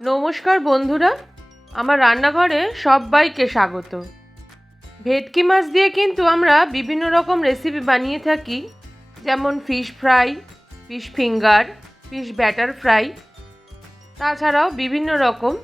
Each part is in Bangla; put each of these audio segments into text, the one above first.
নমস্কার বন্ধুরা, আমার রান্নাঘরে সবাইকে স্বাগত। ভেটকি মাছ দিয়ে কিন্তু আমরা বিভিন্ন রকম রেসিপি বানিয়ে থাকি, যেমন fish fry fish finger fish batter fry তাছাড়াও বিভিন্ন রকম।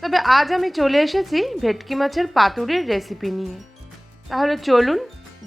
তবে আজ আমি চলে এসেছি ভেটকি মাছের পাতুরির রেসিপি নিয়ে। তাহলে চলুন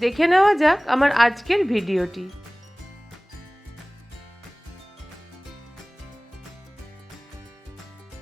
দেখে নেওয়া যাক আমার আজকের ভিডিওটি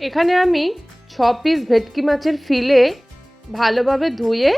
এখানে আমি ছ পিস ভেটকি মাছের ফিলে ভালোভাবে ধুয়ে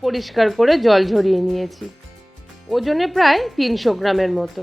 পরিষ্কার করে জল ঝরিয়ে নিয়েছি। ওজনে প্রায় তিনশো গ্রামের মতো।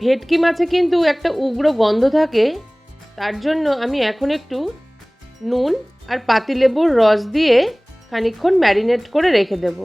ভেটকি মাছে কিন্তু একটা উগ্র গন্ধ থাকে, তার জন্য আমি এখন একটু নুন আর পাতিলেবুর রস দিয়ে খানিকক্ষণ ম্যারিনেট করে রেখে দেবো।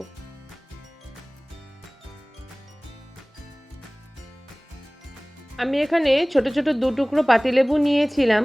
আমি এখানে ছোট ছোট দু টুকরো পাতিলেবু নিয়েছিলাম।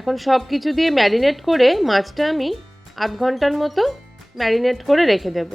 এখন সব কিছু দিয়ে ম্যারিনেট করে মাছটা আমি আধ ঘণ্টার মতো ম্যারিনেট করে রেখে দেব।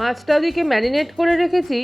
মাছটা ওদিকে ম্যারিনেট করে রেখেছি।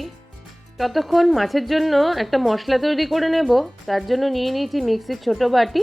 ততক্ষণ মাছের জন্য একটা মশলা তৈরি করে নেব। তার জন্য নিয়ে নিয়েছি মিক্সির ছোট বাটি।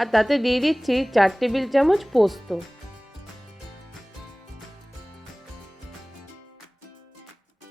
আর তাতে দিয়ে দিচ্ছি চার টেবিল চামচ পোস্ত।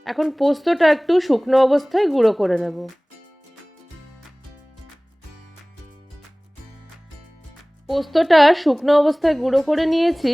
এখন পোস্তটা একটু শুকনো অবস্থায় গুঁড়ো করে নেব। পোস্তটা শুকনো অবস্থায় গুঁড়ো করে নিয়েছি।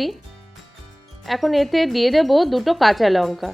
এখন এতে দিয়ে দেব দুটো কাঁচা লঙ্কা।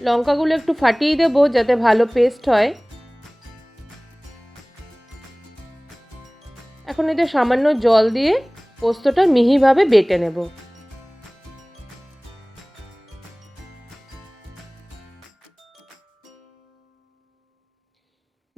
লঙ্কাগুলো একটু ফাটিয়ে দেব যাতে ভালো পেস্ট হয়। এখন এতে সামান্য জল দিয়ে পোস্তটা মিহিভাবে বেটে নেব।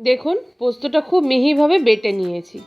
দেখুন, পোস্তটা খুব মিহিভাবে বেটে নিয়েছি।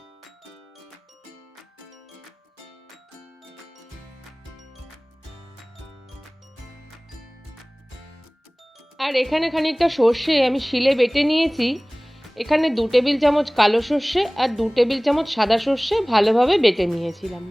আর এখানে খানিকটা সর্ষে আমি শিলে বেটে নিয়েছি। এখানে দু টেবিল চামচ কালো সর্ষে আর দু টেবিল চামচ সাদা সর্ষে ভালোভাবে বেটে নিয়েছিলাম।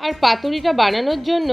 আর পাতুরিটা বানানোর জন্য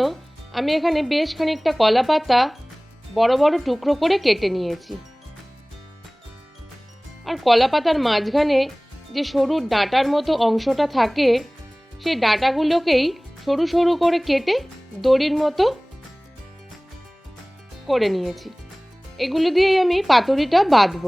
আমি এখানে বেশ খানিকটা কলা পাতা বড় বড় টুকরো করে কেটে নিয়েছি। আর কলা পাতার মাঝখানে যে সরু ডাঁটার মতো অংশটা থাকে সেই ডাঁটাগুলোকেই সরু সরু করে কেটে দড়ির মতো করে নিয়েছি। এগুলো দিয়েই আমি পাতুরিটা বাঁধব।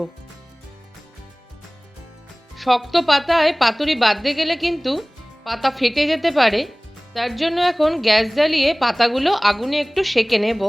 শক্ত পাতায় পাতুরি বাঁধতে গেলে কিন্তু পাতা ফেটে যেতে পারে। তার জন্য এখন গ্যাস জ্বালিয়ে পাতাগুলো আগুনে একটু সেকে নেব।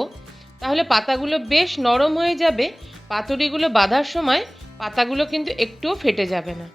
তাহলে পাতাগুলো বেশ নরম হয়ে যাবে। পাতুরিগুলো বাঁধার সময় পাতাগুলো কিন্তু একটুও ফেটে যাবে না।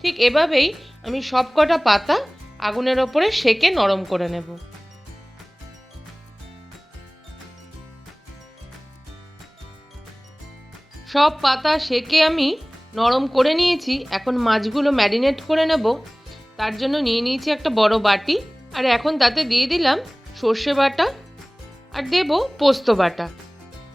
ঠিক এভাবেই আমি সব কটা পাতা আগুনের ওপরে সেকে নরম করে নেব। সব পাতা সেকে আমি নরম করে নিয়েছি। এখন মাছগুলো ম্যারিনেট করে নেব। তার জন্য নিয়ে নিয়েছি একটা বড় বাটি। আর এখন তাতে দিয়ে দিলাম সর্ষে বাটা আর দেব পোস্ত বাটা।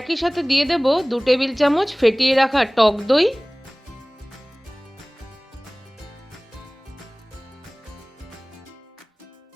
একই সাথে দিয়ে দেব দু টেবিল চামচ ফেটিয়ে রাখা টক দই।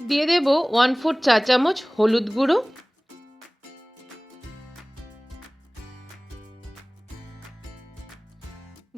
দিয়ে দেব ওয়ান ফোর চা চামচ হলুদ গুঁড়ো।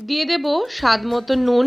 দিয়ে দেব স্বাদ মতো নুন।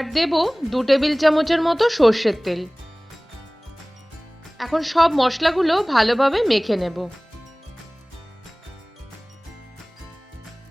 আর দেব দু টেবিল চামচের মতো সর্ষের তেল। এখন সব মশলাগুলো ভালোভাবে মেখে নেব।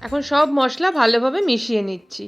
এখন সব মশলা ভালোভাবে মিশিয়ে নিচ্ছি।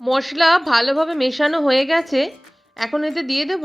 মশলা ভালোভাবে মেশানো হয়ে গেছে। এখন এতে দিয়ে দেব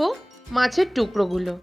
মাছের টুকরোগুলো।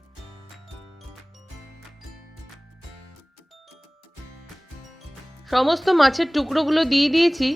সমস্ত মাছের টুকরোগুলো দিয়ে দিয়েছি।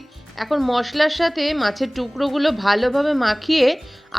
এখন মশলার সাথে মাছের টুকরোগুলো ভালোভাবে মাখিয়ে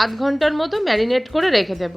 আধ ঘণ্টার মতো ম্যারিনেট করে রেখে দেব।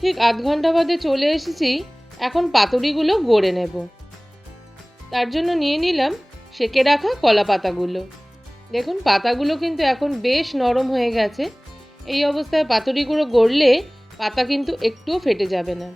ঠিক আধ ঘণ্টা বাদে চলে এসেছি। এখন পাতুরিগুলো গড়ে নেব। তার জন্য নিয়ে নিলাম সেকে রাখা কলা পাতাগুলো। দেখুন, পাতাগুলো কিন্তু এখন বেশ নরম হয়ে গেছে। এই অবস্থায় পাতুরিগুলো গড়লে পাতা কিন্তু একটুও ফেটে যাবে না।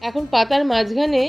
এখন পাতার মাঝখানে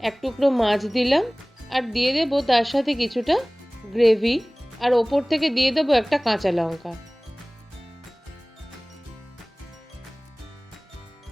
এক টুকরো মাছ দিলাম আর দিয়ে দেবো তার সাথে কিছুটা গ্রেভি। আর ওপর থেকে দিয়ে দেবো একটা কাঁচা লঙ্কা।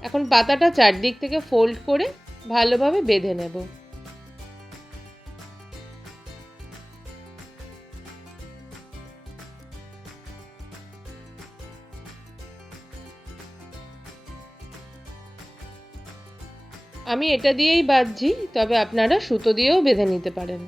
এখন পাতাটা চারদিক থেকে ফোল্ড করে ভালোভাবে বেঁধে নেব। আমি এটা দিয়েই বাঁধছি, তবে আপনারা সুতো দিয়েও বেঁধে নিতে পারেন।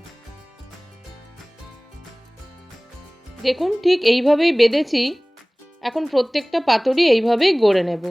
দেখুন, ঠিক এইভাবেই বেঁধেছি। এখন প্রত্যেকটা পাতুরি এইভাবেই গড়ে নেব।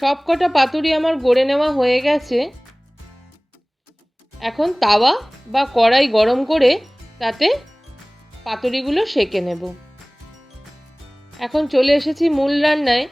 সব কটা পাতুরি আমার গড়ে নেওয়া হয়ে গেছে। এখন তাওয়া বা কড়াই গরম করে তাতে পাতুরিগুলো সেকে নেব। এখন চলে এসেছি মূল রান্নায়।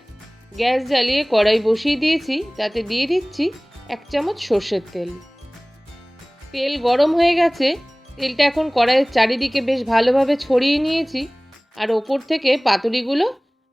গ্যাস জ্বালিয়ে কড়াই বসিয়ে দিয়েছি, তাতে দিয়ে দিচ্ছি এক চামচ সর্ষের তেল। তেল গরম হয়ে গেছে, তেলটা এখন কড়াইয়ের চারিদিকে বেশ ভালোভাবে ছড়িয়ে নিয়েছি। আর ওপর থেকে পাতুরিগুলো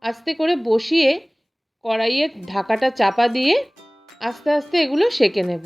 আস্তে করে বসিয়ে কড়াইয়ের ঢাকাটা চাপা দিয়ে আস্তে আস্তে এগুলো সেকে নেব।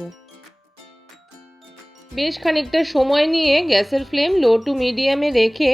বেশ খানিকটা সময় নিয়ে গ্যাসের ফ্লেম লো টু মিডিয়ামে রেখে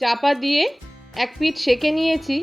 চাপা দিয়ে এক পিঠ সেকে নিয়েছি।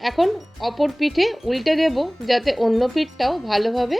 এখন অপর পিঠে উল্টে দেব যাতে অন্য পিঠটাও ভালোভাবে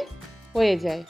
হয়ে যায়।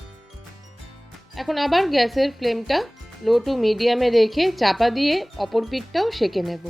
এখন আবার গ্যাসের ফ্লেমটা লো টু মিডিয়ামে রেখে চাপা দিয়ে অপর পিঠটাও সেকে নেব।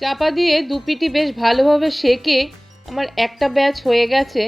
চাপা দিয়ে দু পিঠই বেশ ভালোভাবে সেকে আমার একটা ব্যাচ হয়ে গেছে,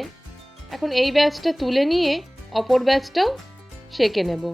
এখন এই ব্যাচটা তুলে নিয়ে অপর ব্যাচটাও সেঁকে নেব।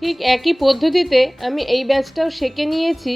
ঠিক একই পদ্ধতিতে আমি এই ব্যাচটাও সেঁকে নিয়েছি,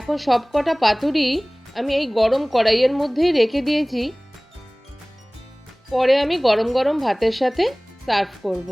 এখন সবকটা পাতুরি আমি এই গরম কড়াইয়ের মধ্যেই রেখে দিয়েছি। পরে আমি গরম গরম ভাতের সাথে সার্ভ করব।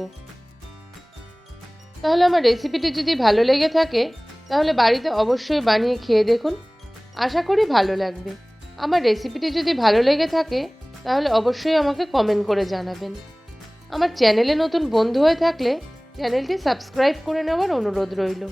তাহলে আমার রেসিপিটি যদি ভালো লেগে থাকে, তাহলে বাড়িতে অবশ্যই বানিয়ে খেয়ে দেখুন। আশা করি ভালো লাগবে। আমার রেসিপিটি যদি ভালো লেগে থাকে, তাহলে অবশ্যই আমাকে কমেন্ট করে জানাবেন। আমার চ্যানেলে নতুন বন্ধু হয়ে থাকলে চ্যানেলটি সাবস্ক্রাইব করে নেওয়ার অনুরোধ রইল।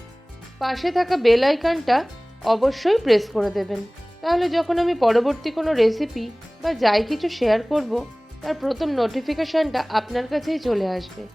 পাশে থাকা বেল আইকনটা অবশ্যই প্রেস করে দেবেন। তাহলে যখন আমি পরবর্তী কোনো রেসিপি বা যাই কিছু শেয়ার করব, তার প্রথম নোটিফিকেশানটা আপনার কাছেই চলে আসবে।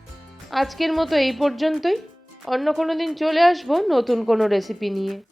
আজকের মতো এই পর্যন্তই। অন্য কোনো দিন চলে আসব নতুন কোনো রেসিপি নিয়ে।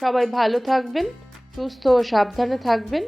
সবাই ভালো থাকবেন, সুস্থ ও সাবধানে থাকবেন।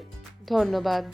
ধন্যবাদ।